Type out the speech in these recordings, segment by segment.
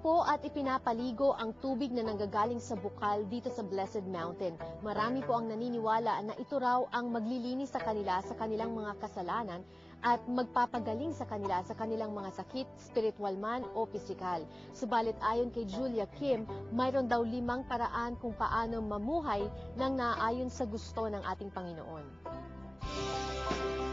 at ipinapaligo ang tubig na nanggagaling sa bukal dito sa Blessed Mountain. Marami po ang naniniwala na ito raw ang maglilinis sa kanila sa kanilang mga kasalanan at magpapagaling sa kanila sa kanilang mga sakit, spiritual man o pisikal. Subalit ayon kay Julia Kim, mayroon daw limang paraan kung paano mamuhay ng naayon sa gusto ng ating Panginoon.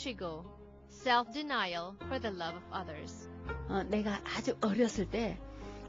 Semchigo, self-denial for the love of others. 어, 내가 아주 어렸을 때,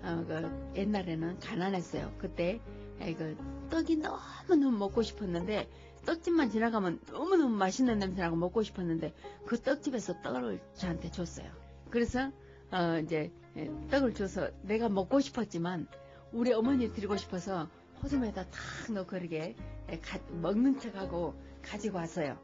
어, 그 옛날에는 가난했어요. 그때 에, 그 떡이 너무너무 먹고 싶었는데 떡집만 지나가면 너무너무 맛있는 냄새나고 먹고 싶었는데 그 떡집에서 떡을 저한테 줬어요. 그래서 어, 이제 에, 떡을 줘서 내가 먹고 싶었지만 우리 어머니 드리고 싶어서 호주머니에다 탁 넣고 에, 가- 먹는 척하고 가지고 왔어요.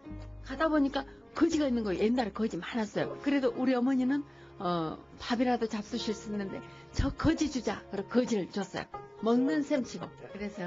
가다 보니까 거지가 있는 거예요. 옛날에 거지 많았어요. 그래도 우리 어머니는 어, 밥이라도 잡수실 수 있는데 저 거지 주자. 그리고 거지를 줬어요. 먹는 셈치고. 그래서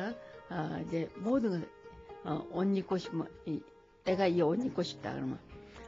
어, 이제 모든 걸, 어, 옷 입고 싶으면 이, 내가 이 옷 입고 싶다 그러면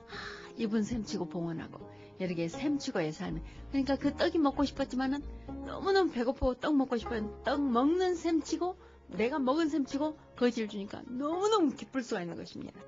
아, 입은 셈치고 봉헌하고 이렇게 셈치고의 삶이 그러니까 그 떡이 먹고 싶었지만은 너무너무 배고프고 떡 먹고 싶어요. 떡 먹는 셈치고 내가 먹은 셈치고 거지를 주니까 너무너무 기쁠 수가 있는 것입니다.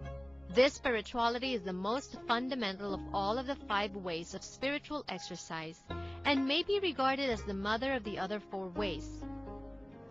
This spirituality is the most fundamental of all of the five ways of spiritual exercise and may be regarded as the mother of the other four ways.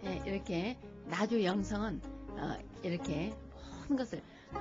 예, 이렇게 나주 영성은 어, 이렇게 모든 것을 하-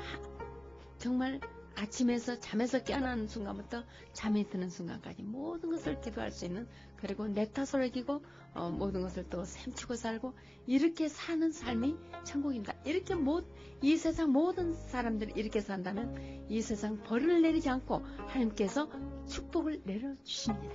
정말 아침에서 잠에서 깨어나는 순간부터 잠이 드는 순간까지 모든 것을 기도할 수 있는 그리고 내 탓을 이기고 어, 모든 것을 또 샘추고 살고 이렇게 사는 삶이 천국입니다. 이렇게 모, 이 세상 모든 사람들이 이렇게 산다면 이 세상 벌을 내리지 않고 하나님께서 축복을 내려주십니다.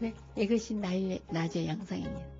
네, 이것이 나의 나의 양상입니다.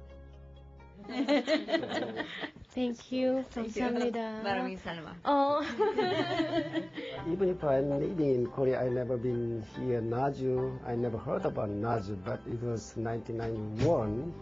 Thank you from Samnida. Maraming salamat. Oh. Even if I'm living in Korea, I never been here Naju. I never heard about Naju, but it was 1991.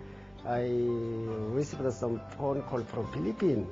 I received some phone call from Philippines.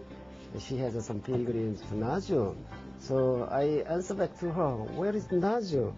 She has some pilgrims to Naju. So I answered back to her, where is Naju?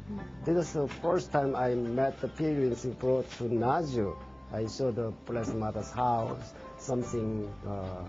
This is the first time I met the pilgrims who brought to Naju. I saw the Blessed Mother's house, something uh,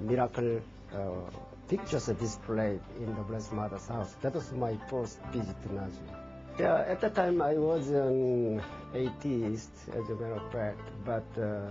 miracle uh, pictures displayed in the Blessed Mother's house. That was my first visit to Naju. Yeah, at that time I was an atheist, as a matter of fact, but uh,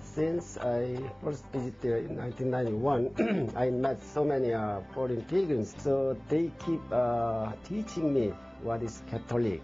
since I first visited in 1991, I met so many uh, foreign pilgrims, so they keep uh, teaching me what is Catholic.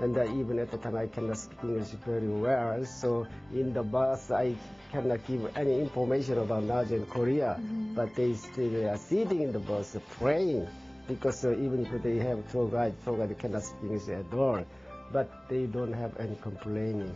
And uh, even at the time I cannot speak English very well, so in the bus I cannot give any information about Naju in Korea, but they still are sitting in the bus praying because uh, even if they have tour guide, tour guide cannot speak English at all, but they don't have any complaining.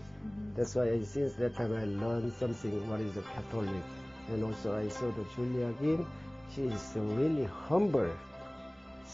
That's why I, since that time I learned something what is a Catholic, and also I saw the Julia again. She is really humble.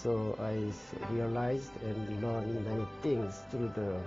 So I realized and learned many things through the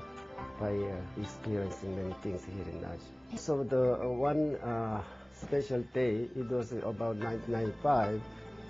by uh, experiencing many things here in Naju. So the uh, one uh, special day, it was about 1995.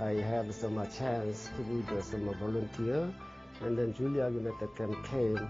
I have some uh, chance to be the, some uh, volunteer, and then Julia at came,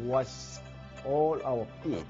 washed all our feet.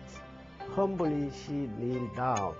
Humbly, she kneeled down.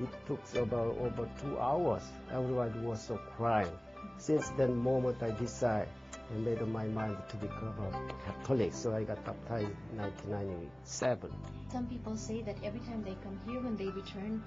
It took about over two hours. Everyone was so crying. Since that moment, I decided and made up my mind to become a Catholic. So I got baptized in 1997. Some people say that every time they come here, when they return,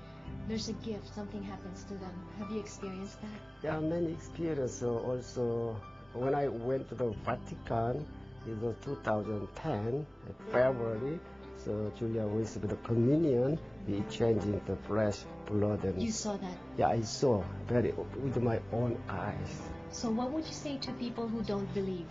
there's a gift, something happens to them. Have you experienced that? There are many experiences also. When I went to the Vatican, it was 2010, in February. So Julia received the communion, we changed the flesh, blood, and You saw that. yeah, I saw very with my own eyes. So what would you say to people who don't believe?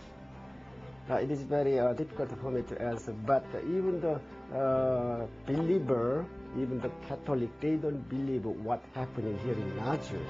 Uh, it is very uh, difficult for me to answer, but even the uh, believer, even the Catholic, they don't believe what happening here in Naju.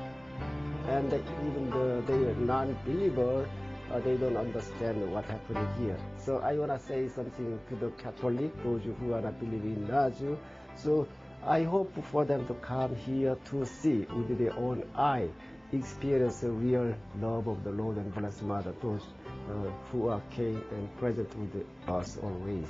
And even the, the non-believer, uh, they don't understand what happened here. So I want to say something to the Catholic, those who are not believing in Naju. So I hope for them to come here to see with their own eye, experience the real love of the Lord and Blessed Mother, those uh, who are came and present with us always.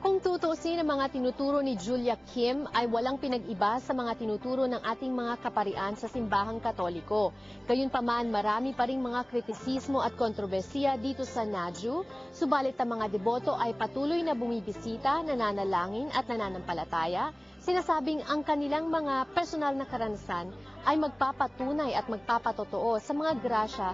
Kung tutuusin ang mga tinuturo ni Julia Kim ay walang pinag-iba sa mga tinuturo ng ating mga kaparian sa simbahang katoliko. Gayunpaman, marami pa ring mga kritisismo at kontrobersiya dito sa Naju, subalit ang mga deboto ay patuloy na bumibisita, nananalangin at nananampalataya, sinasabing ang kanilang mga personal na karanasan ay magpapatunay at magpapatotoo sa mga grasya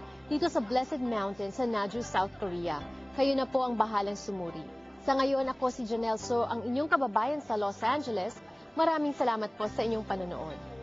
dito sa Blessed Mountain sa Naju, South Korea. Kayo na po ang bahalang sumuri. Sa ngayon, ako si Janelle So, ang inyong kababayan sa Los Angeles. Maraming salamat po sa inyong panonood.